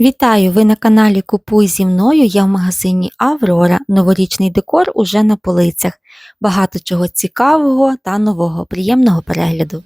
Вітаю! Ви на каналі Купуй зі мною. Я в магазині Аврора. Новорічний декор уже на полицях. Багато чого цікавого та нового. Приємного перегляду.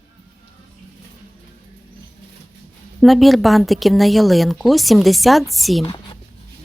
Набір бантиків на ялинку 77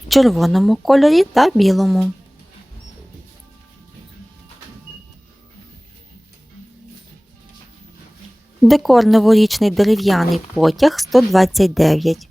в червоному кольорі та білому. Декор новорічний дерев'яний потяг 129.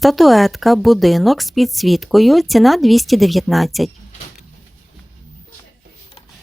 Статуетка, будинок з підсвіткою, ціна 219.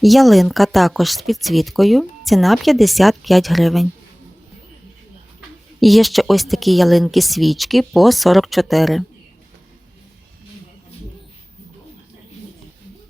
Ялинка також з підсвіткою, ціна 55 гривень. Є ще ось такі ялинки свічки по 44.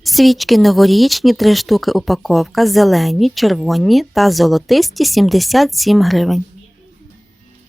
Свічки новорічні, 3 штуки упаковка, зелені, червоні та золотисті 77 гривень.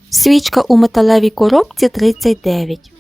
Свічка у металевій коробці 39.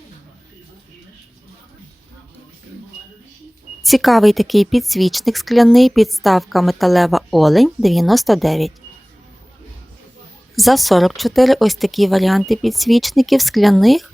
Цікавий такий підсвічник скляний, підставка металева олень 99. За 44 ось такі варіанти підсвічників скляних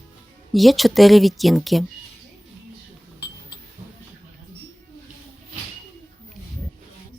є 4 відтінки.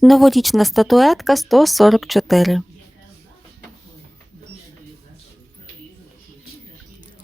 Новорічна статуетка 144.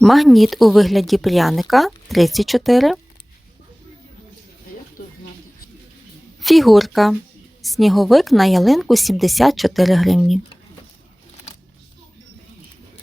Магніт у вигляді пряника 34. Фігурка. Сніговик на ялинку 74 гривні.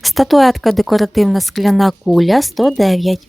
Статуетка декоративна скляна куля 109.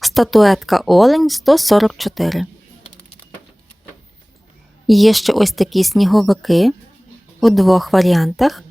Статуетка олень 144. Є ще ось такі сніговики у двох варіантах.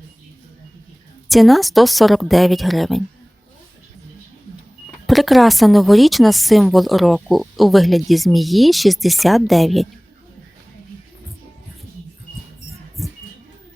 Ціна 149 гривень. Прикраса новорічна символ року у вигляді змії 69.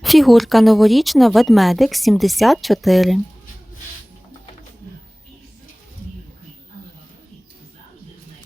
Фігурка новорічна ведмедик 74.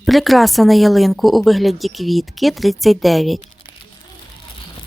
Прикраса на ялинку у вигляді квітки 39.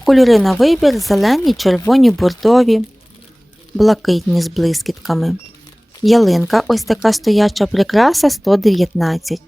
Кольори на вибір зелені, червоні, бордові, блакитні з блискітками. Ялинка ось така стояча прикраса 119.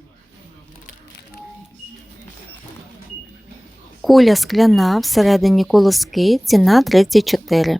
Куля скляна всередині колоски ціна 34.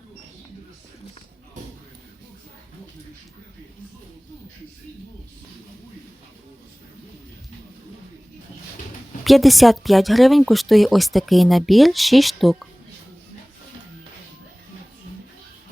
П'ятдесят п'ять гривень коштує ось такий набір 6 штук.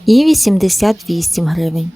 І 88 гривень.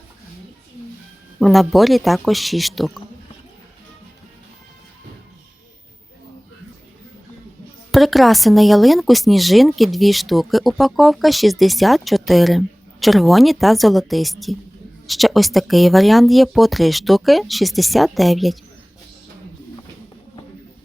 В наборі також 6 штук. Прикраси на ялинку сніжинки 2 штуки. Упаковка 64. Червоні та золотисті. Ще ось такий варіант є по 3 штуки 69.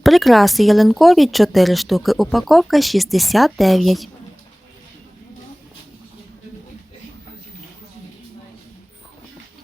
Прикраси ялинкові 4 штуки. Упаковка 69.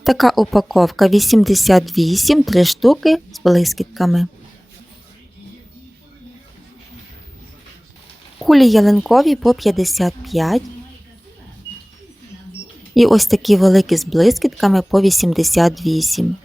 Така упаковка 88, 3 штуки з блискітками. Кулі ялинкові по 55. І ось такі великі з блискітками по 88.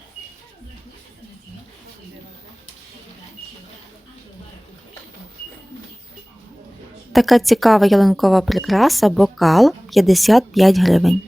Така цікава ялинкова прикраса бокал 55 гривень.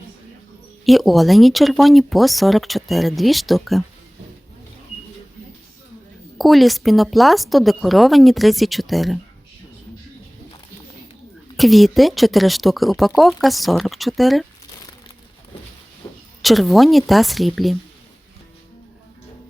І олені червоні по 44 2 штуки. Кулі з пінопласту декоровані 34. Квіти 4 штуки упаковка 44. Червоні та сріблі.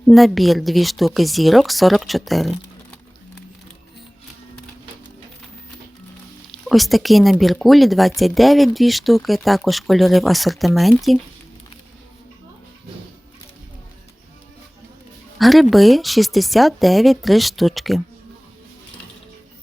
Набір 2 штуки зірок 44. Ось такий набір кулі 29 2 штуки, також кольори в асортименті. Гриби 69 3 штучки.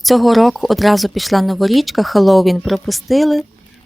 Цього року одразу пішла новорічка, Хеллоуін пропустили,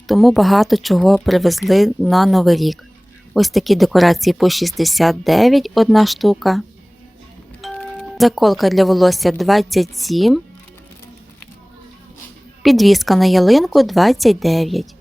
тому багато чого привезли на Новий рік. Ось такі декорації по 69 одна штука. Заколка для волосся 27 Підвіска на ялинку 29.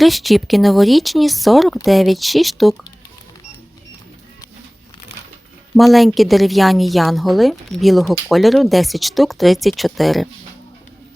Прищіпки новорічні 49 6 штук. Маленькі дерев'яні янголи білого кольору 10 штук 34.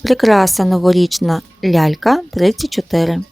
Прикраса новорічна лялька 34.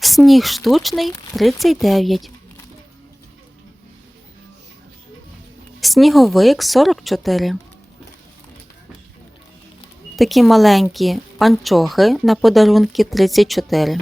Сніг штучний 39. Сніговик 44. Такі маленькі панчохи на подарунки 34.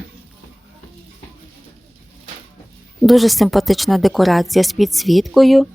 Дуже симпатична декорація з підсвіткою.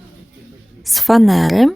З фанери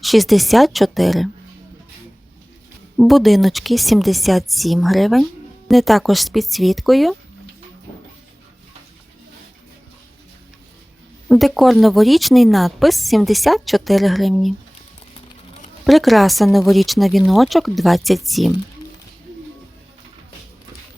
64. Будиночки 77 гривень. Не також з підсвіткою. Декор новорічний надпис 74 гривні. Прикраса новорічна віночок 27.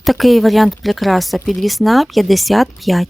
Такий варіант прикраса підвісна 55.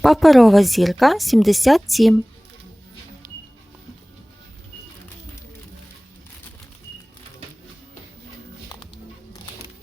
Паперова зірка 77.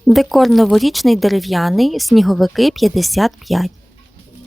Декор новорічний дерев'яний, сніговики 55.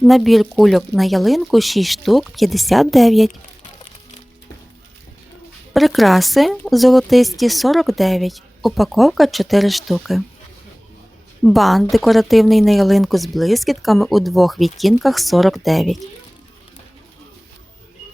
Набір кульок на ялинку 6 штук 59. Прикраси золотисті 49. Упаковка 4 штуки. Бант декоративний на ялинку з блискітками у двох відтінках 49.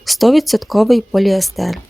100% поліестер.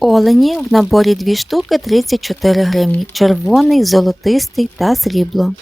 Олені в наборі 2 штуки 34 гривні. Червоний, золотистий та срібло.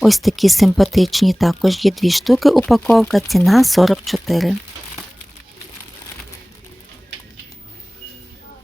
Ось такі симпатичні також є 2 штуки упаковка, ціна 44.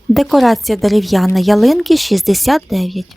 Декорація дерев'яна ялинки 69.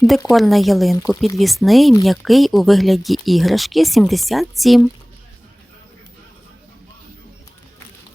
Декор на ялинку підвісний, м'який у вигляді іграшки 77.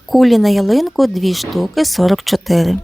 Кулі на ялинку 2 штуки 44.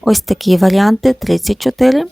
Ось такі варіанти 34.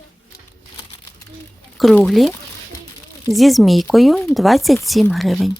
Круглі зі змійкою 27 гривень.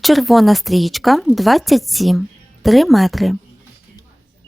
Червона стрічка 27 3 метри.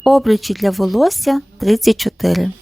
Обручі для волосся 34.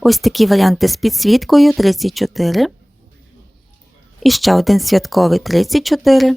Ось такі варіанти з підсвіткою 34. І ще один святковий 34.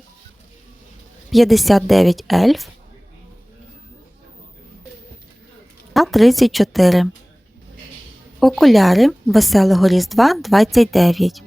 59 ельф. А 34. Окуляри веселого різдва 29.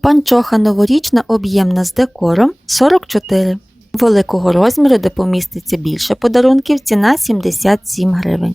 Панчоха новорічна об'ємна з декором 44. Великого розміру, де поміститься більше подарунків, ціна 77 гривень.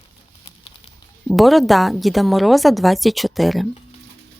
Борода Діда Мороза 24.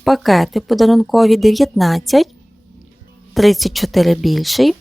Пакети подарункові 19. 34 більший.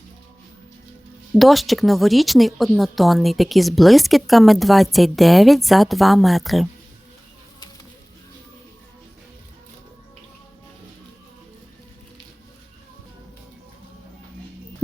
Дощик новорічний однотонний, такий з блискітками 29 за 2 метри.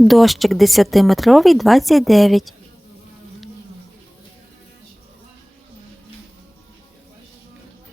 Дощик 10-метровий 29.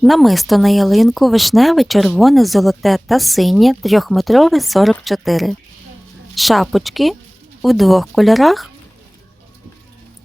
Намисто на ялинку вишневе, червоне, золоте та синє 3-метрове 44. Шапочки у двох кольорах.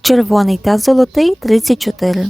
Червоний та золотий 34.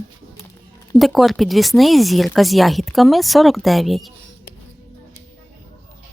Декор підвісний зірка з ягідками 49.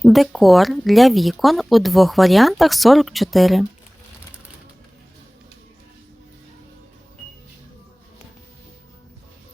Декор для вікон у двох варіантах 44.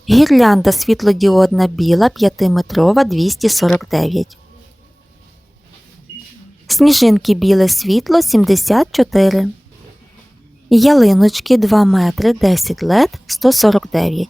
Гірлянда світлодіодна біла 5-метрова 249. Сніжинки біле світло 74. Ялиночки 2 метри 10 лет 149.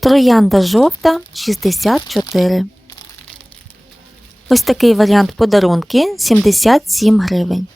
Троянда жовта 64. Ось такий варіант подарунки 77 гривень.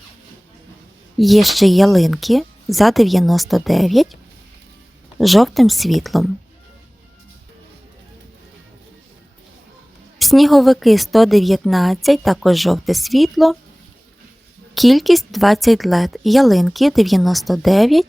Є ще ялинки за 99 жовтим світлом. Сніговики 119, також жовте світло. Кількість 20 лед. Ялинки 99.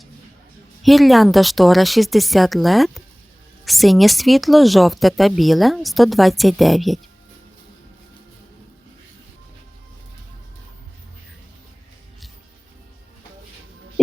Гірлянда штора 60 лед. Синє світло, жовте та біле 129.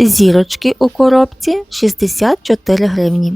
Зірочки у коробці 64 гривні.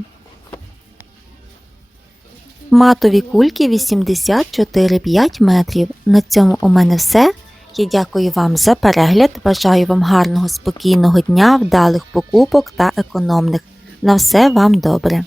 Матові кульки 84,5 метрів. На цьому у мене все. Я дякую вам за перегляд. Бажаю вам гарного спокійного дня, вдалих покупок та економних. На все вам добре.